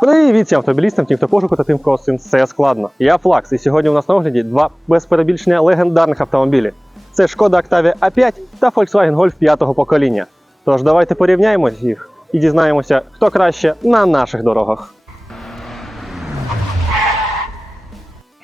Привіт автомобілістам, тим, хто пошуку та тим, кого з цим складно. Я Флакс, і сьогодні у нас на огляді два без перебільшення легендарних автомобілі. Це Шкода Octavia A5 та Volkswagen Golf 5-го покоління. Тож давайте порівняємо їх і дізнаємося, хто краще на наших дорогах.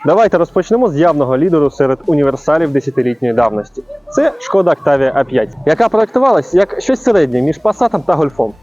Давайте розпочнемо з явного лідеру серед універсалів десятилітньої давності. Це Шкода Octavia A5, яка проектувалась як щось середнє між Passat та Гольфом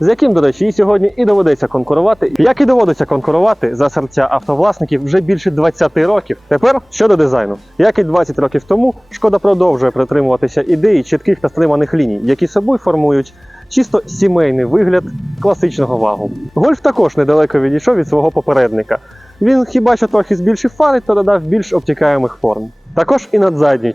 з яким, до речі, і сьогодні і доведеться конкурувати, як і доводиться конкурувати за серця автовласників вже більше 20 років. Тепер щодо дизайну, як і 20 років тому, шкода продовжує притримуватися ідеї чітких та стриманих ліній, які собою формують чисто сімейний вигляд класичного вагу. Гольф також недалеко відійшов від свого попередника. Він хіба що трохи збільшив фари та додав більш обтікаємих форм. Також і над задньою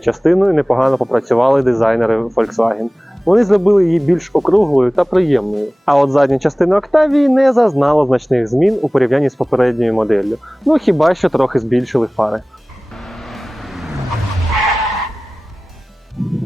частиною непогано попрацювали дизайнери Volkswagen. Вони зробили її більш округлою та приємною. А от задня частина Октавії не зазнала значних змін у порівнянні з попередньою моделлю. Ну хіба що трохи збільшили фари.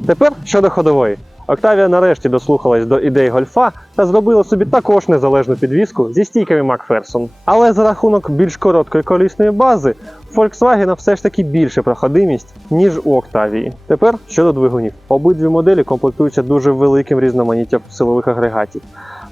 Тепер щодо ходової. Октавія нарешті дослухалась до ідей гольфа та зробила собі також незалежну підвіску зі стійками Макферсон. Але за рахунок більш короткої колісної бази, у Volkswagen все ж таки більше проходимість, ніж у Октавії. Тепер щодо двигунів. Обидві моделі комплектуються дуже великим різноманіттям силових агрегатів.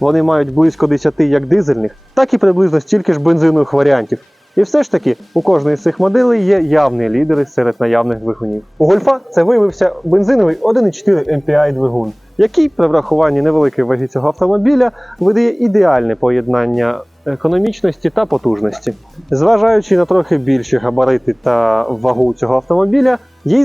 Вони мають близько 10 як дизельних, так і приблизно стільки ж бензинових варіантів. І все ж таки, у кожної з цих моделей є явні лідери серед наявних двигунів. У Гольфа це виявився бензиновий 1,4 MPI двигун, який при врахуванні невеликої ваги цього автомобіля видає ідеальне поєднання економічності та потужності. Зважаючи на трохи більші габарити та вагу цього автомобіля, їй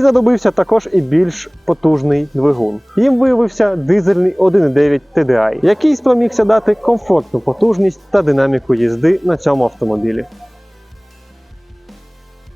знадобився також і більш потужний двигун. Їм виявився дизельний 1.9 TDI, який спромігся дати комфортну потужність та динаміку їзди на цьому автомобілі.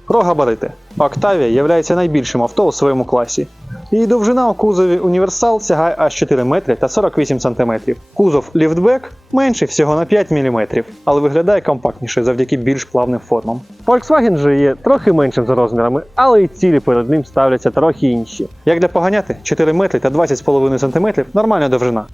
Про габарити. Octavia є найбільшим авто у своєму класі. Її довжина у кузові універсал сягає аж 4 метри та 48 см. Кузов ліфтбек менший всього на 5 мм, але виглядає компактніше завдяки більш плавним формам. Volkswagen же є трохи меншим за розмірами, але і цілі перед ним ставляться трохи інші. Як для поганяти, 4 метри та 20,5 см нормальна довжина.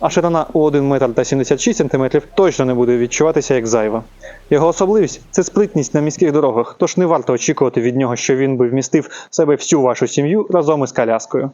А ширина у 1 метр та 76 см точно не буде відчуватися як зайва. Його особливість це спритність на міських дорогах, тож не варто очікувати від нього, що він би вмістив в себе всю вашу сім'ю разом із коляскою.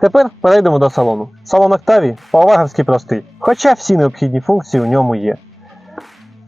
Тепер перейдемо до салону. Салон Octavia по-ваговськи простий, хоча всі необхідні функції у ньому є.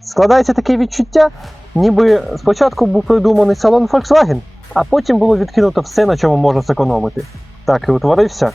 Складається таке відчуття, ніби спочатку був придуманий салон Volkswagen, а потім було відкинуто все, на чому можна зекономити. Так і утворився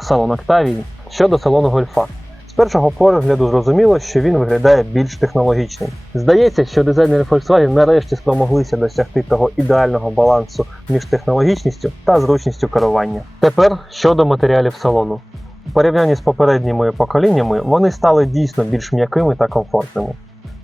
салон Octavia щодо салону Гольфа. З першого погляду зрозуміло, що він виглядає більш технологічним. Здається, що дизайнери Volkswagen нарешті спромоглися досягти того ідеального балансу між технологічністю та зручністю керування. Тепер щодо матеріалів салону. У порівнянні з попередніми поколіннями вони стали дійсно більш м'якими та комфортними.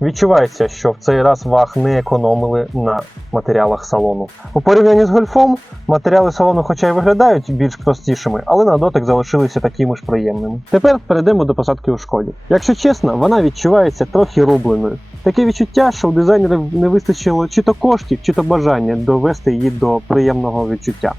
Відчувається, що в цей раз ваг не економили на матеріалах салону. У порівнянні з гольфом матеріали салону, хоча й виглядають більш простішими, але на дотик залишилися такими ж приємними. Тепер перейдемо до посадки у шкоді. Якщо чесно, вона відчувається трохи рубленою. Таке відчуття, що у дизайнерів не вистачило чи то коштів, чи то бажання довести її до приємного відчуття.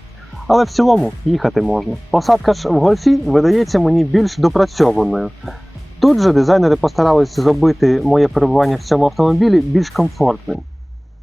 Але в цілому їхати можна. Посадка ж в гольфі видається мені більш допрацьованою. Тут же дизайнери постаралися зробити моє перебування в цьому автомобілі більш комфортним,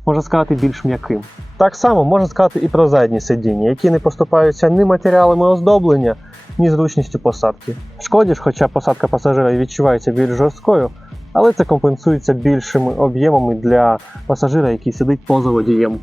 можна сказати, більш м'яким. Так само можна сказати і про задні сидіння, які не поступаються ні матеріалами оздоблення, ні зручністю посадки. Шкоді ж, хоча посадка пасажира відчувається більш жорсткою, але це компенсується більшими об'ємами для пасажира, який сидить поза водієм.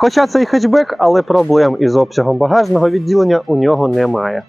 Хоча це і хетчбек, але проблем із обсягом багажного відділення у нього немає.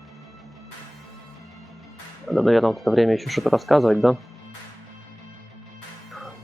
Надо, наверное, вот это время еще что-то рассказывать, да?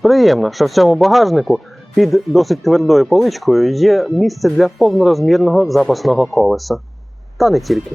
Приємно, що в цьому багажнику під досить твердою поличкою є місце для повнорозмірного запасного колеса. Та не тільки.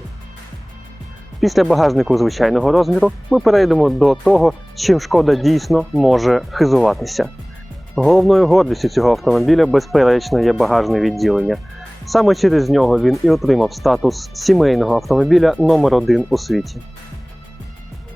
Після багажнику звичайного розміру ми перейдемо до того, чим шкода дійсно може хизуватися. Головною гордістю цього автомобіля, безперечно, є багажне відділення. Саме через нього він і отримав статус сімейного автомобіля номер 1 у світі.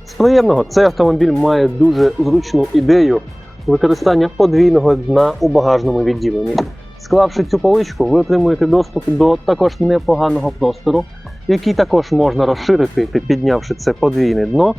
З приємного цей автомобіль має дуже зручну ідею використання подвійного дна у багажному відділенні. Склавши цю поличку, ви отримуєте доступ до також непоганого простору, який також можна розширити, піднявши це подвійне дно,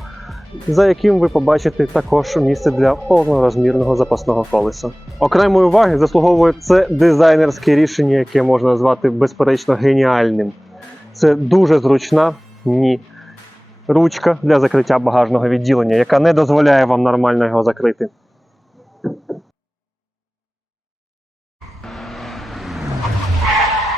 за яким ви побачите також місце для повнорозмірного запасного колеса. Окремої уваги заслуговує це дизайнерське рішення, яке можна назвати безперечно геніальним. Це дуже зручна ні. Ручка для закриття багажного відділення, яка не дозволяє вам нормально його закрити.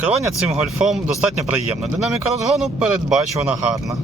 Керування цим гольфом достатньо приємне. Динаміка розгону передбачувана гарна.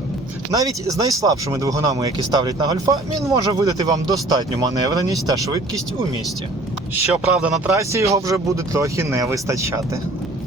Навіть з найслабшими двигунами, які ставлять на гольфа, він може видати вам достатню маневреність та швидкість у місті. Щоправда, на трасі його вже буде трохи не вистачати.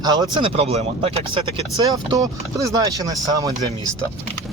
Але це не проблема, так як все-таки це авто призначене саме для міста.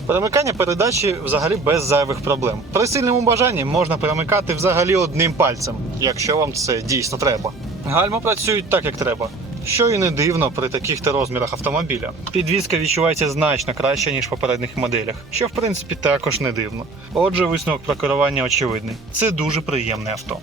Перемикання передачі взагалі без зайвих проблем. При сильному бажанні можна перемикати взагалі одним пальцем, якщо вам це дійсно треба. Гальма працюють так, як треба. Що і не дивно при таких та розмірах автомобіля. Підвізка відчувається значно краще, ніж в попередніх моделях, що в принципі також не дивно. Отже, висновок про керування очевидний. Це дуже приємне авто.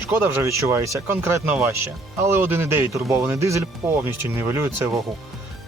Шкода вже відчувається конкретно важче, але 1,9 турбований дизель повністю нівелює це вагу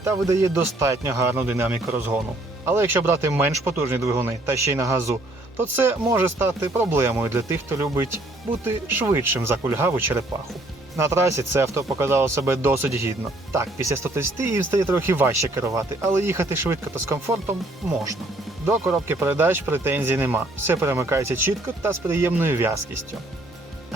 та видає достатньо гарну динаміку розгону. Але якщо брати менш потужні двигуни та ще й на газу, то це може стати проблемою для тих, хто любить бути швидшим за кульгаву черепаху. На трасі це авто показало себе досить гідно. Так, після 130 їм стає трохи важче керувати, але їхати швидко та з комфортом можна. До коробки передач претензій нема. Все перемикається чітко та з приємною в'язкістю.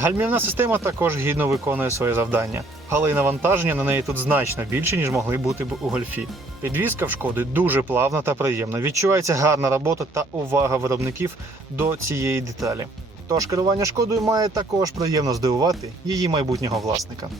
Гальмівна система також гідно виконує своє завдання, але й навантаження на неї тут значно більше, ніж могли бути б у гольфі. Підвізка в шкоди дуже плавна та приємна. Відчувається гарна робота та увага виробників до цієї деталі. Тож керування шкодою має також приємно здивувати її майбутнього власника.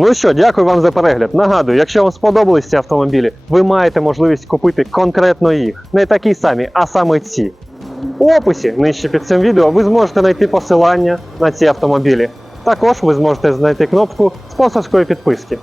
Ну що, дякую вам за перегляд. Нагадую, якщо вам сподобались ці автомобілі, ви маєте можливість купити конкретно їх. Не такі самі, а саме ці. У описі нижче під цим відео ви зможете знайти посилання на ці автомобілі. Також ви зможете знайти кнопку спонсорської підписки.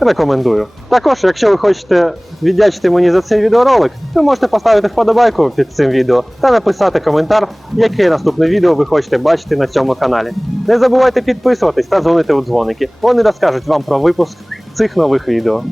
Рекомендую. Також, якщо ви хочете віддячити мені за цей відеоролик, ви можете поставити вподобайку під цим відео та написати коментар, яке наступне відео ви хочете бачити на цьому каналі. Не забувайте підписуватись та дзвонити у дзвоники. Вони розкажуть вам про випуск цих нових відео.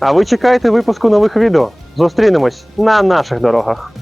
А ви чекаєте випуску нових відео. Зустрінемось на наших дорогах.